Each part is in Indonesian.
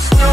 slow.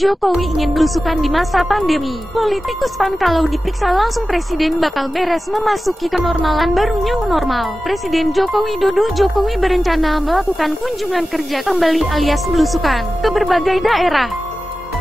Jokowi ingin belusukan di masa pandemi. Politikus PAN kalau diperiksa langsung presiden bakal beres memasuki kenormalan baru new normal. Presiden Jokowi Dodo Jokowi berencana melakukan kunjungan kerja kembali alias belusukan ke berbagai daerah.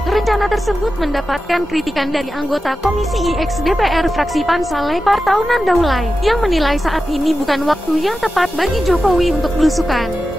Rencana tersebut mendapatkan kritikan dari anggota Komisi IX DPR fraksi PAN Saleh Partaunan Daulay, yang menilai saat ini bukan waktu yang tepat bagi Jokowi untuk belusukan.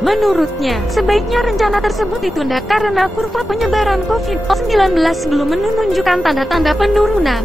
Menurutnya, sebaiknya rencana tersebut ditunda karena kurva penyebaran COVID-19 belum menunjukkan tanda-tanda penurunan.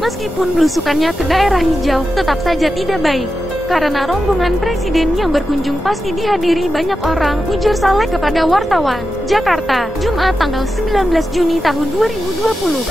Meskipun belusukannya ke daerah hijau, tetap saja tidak baik. Karena rombongan presiden yang berkunjung pasti dihadiri banyak orang, ujar Saleh kepada wartawan. Jakarta, Jumat tanggal 19 Juni tahun 2020.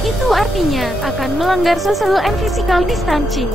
Itu artinya, akan melanggar social and physical distancing.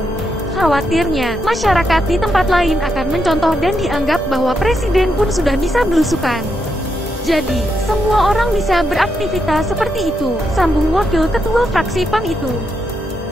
Khawatirnya, masyarakat di tempat lain akan mencontoh dan dianggap bahwa presiden pun sudah bisa belusukan. Jadi, semua orang bisa beraktivitas seperti itu, sambung wakil ketua fraksi PAN itu.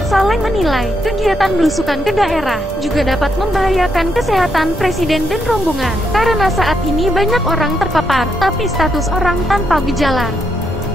Saleh menilai, kegiatan belusukan ke daerah juga dapat membahayakan kesehatan presiden dan rombongan, karena saat ini banyak orang terpapar, tapi status orang tanpa gejala.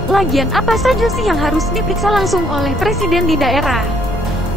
Lagian apa saja sih yang harus diperiksa langsung oleh presiden di daerah?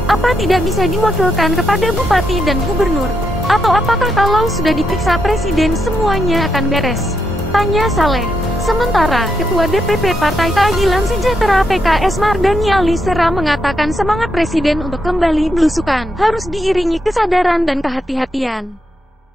Apa tidak bisa diwakilkan kepada bupati dan gubernur? Atau apakah kalau sudah diperiksa presiden semuanya akan beres? Tanya Saleh. Sementara, Ketua DPP Partai Keadilan Sejahtera PKS Mardani Alisera mengatakan semangat presiden untuk kembali belusukan harus diiringi kesadaran dan kehati-hatian.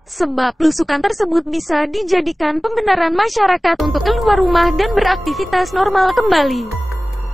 Sebab belusukan tersebut bisa dijadikan pembenaran masyarakat untuk keluar rumah dan beraktivitas normal kembali.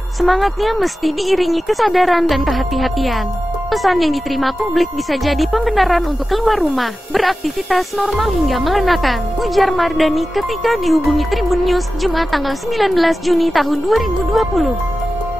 Semangatnya mesti diiringi kesadaran dan kehati-hatian. Pesan yang diterima publik bisa jadi pembenaran untuk keluar rumah, beraktivitas normal hingga melenakan, ujar Mardani ketika dihubungi Tribun News Jumat tanggal 19 Juni tahun 2020.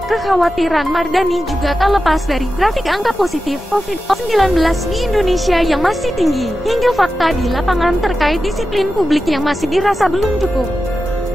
Kekhawatiran Mardani juga tak lepas dari grafik angka positif COVID-19 di Indonesia yang masih tinggi, hingga fakta di lapangan terkait disiplin publik yang masih dirasa belum cukup.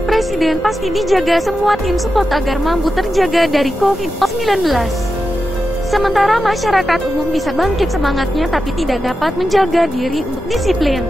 Presiden pasti dijaga semua tim support agar mampu terjaga dari COVID-19. Sementara masyarakat umum bisa bangkit semangatnya tapi tidak dapat menjaga diri untuk disiplin.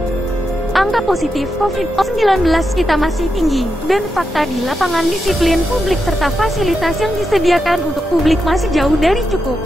Angka positif COVID-19 kita masih tinggi, dan fakta di lapangan disiplin publik serta fasilitas yang disediakan untuk publik masih jauh dari cukup.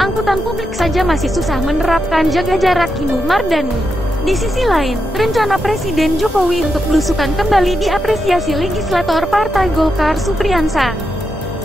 Angkutan publik saja masih susah menerapkan jaga jarak Hindu Mardani. Di sisi lain, rencana Presiden Jokowi untuk belusukan kembali diapresiasi legislator Partai Golkar Supriyansa.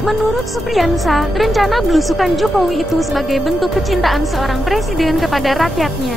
Menurut Supriyansa, rencana belusukan Jokowi itu sebagai bentuk kecintaan seorang presiden kepada rakyatnya.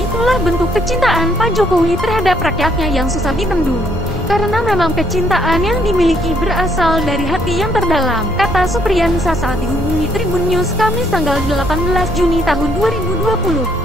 Itulah bentuk kecintaan Pak Jokowi terhadap rakyatnya yang susah dibendung. Karena memang kecintaan yang dimiliki berasal dari hati yang terdalam, kata Supriyansa saat dihubungi Tribun News Kamis tanggal 18 Juni tahun 2020.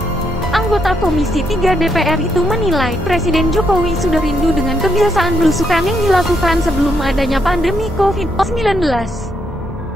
Anggota Komisi 3 DPR itu menilai Presiden Jokowi sudah rindu dengan kebiasaan belusukan yang dilakukan sebelum adanya pandemi COVID-19.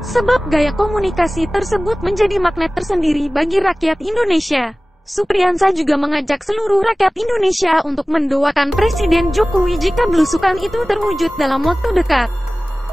Sebab gaya komunikasi tersebut menjadi magnet tersendiri bagi rakyat Indonesia. Supriyansa juga mengajak seluruh rakyat Indonesia untuk mendoakan Presiden Jokowi jika belusukan itu terwujud dalam waktu dekat.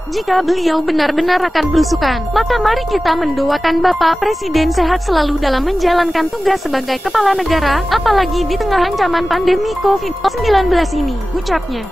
Jika beliau benar-benar akan belusukan, maka mari kita mendoakan Bapak Presiden sehat selalu dalam menjalankan tugas sebagai kepala negara, apalagi di tengah ancaman pandemi COVID-19 ini, ucapnya.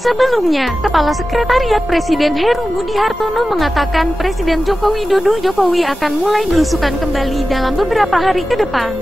Sebelumnya, Kepala Sekretariat Presiden Heru Budi Hartono mengatakan Presiden Joko Widodo Jokowi akan mulai belusukan kembali dalam beberapa hari ke depan.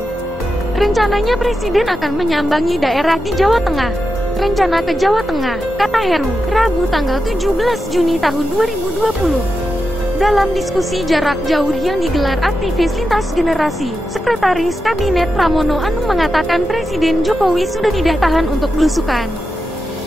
Rencananya Presiden akan menyambangi daerah di Jawa Tengah, rencana ke Jawa Tengah, kata Heru, Rabu tanggal 17 Juni tahun 2020. Dalam diskusi jarak jauh yang digelar aktivis lintas generasi, Sekretaris Kabinet Pramono Anung mengatakan Presiden Jokowi sudah tidak tahan untuk belusukan.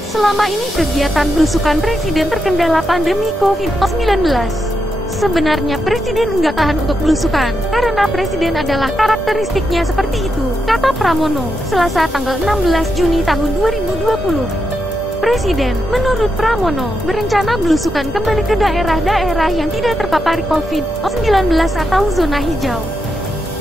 Selama ini kegiatan belusukan Presiden terkendala pandemi COVID-19. Sebenarnya presiden enggak tahan untuk belusukan, karena presiden adalah karakteristiknya seperti itu, kata Pramono, selasa tanggal 16 Juni tahun 2020. Presiden, menurut Pramono, berencana belusukan kembali ke daerah-daerah yang tidak terpapar COVID-19 atau zona hijau.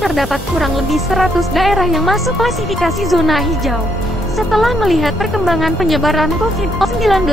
Terdapat kurang lebih 100 daerah yang masuk klasifikasi zona hijau. Setelah melihat perkembangan penyebaran COVID-19,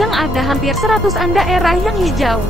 yang ada hampir 100-an daerah yang hijau,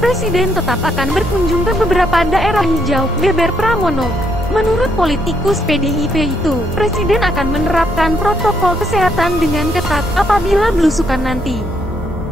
Presiden tetap akan berkunjung ke beberapa daerah hijau, beber Pramono. Menurut politikus PDIP itu, Presiden akan menerapkan protokol kesehatan dengan ketat apabila belusukan nanti.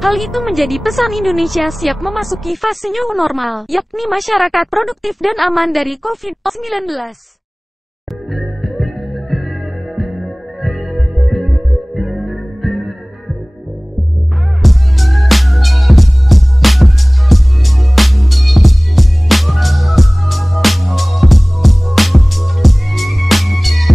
Hal itu menjadi pesan Indonesia siap memasuki fase new normal, yakni masyarakat produktif dan aman dari COVID-19.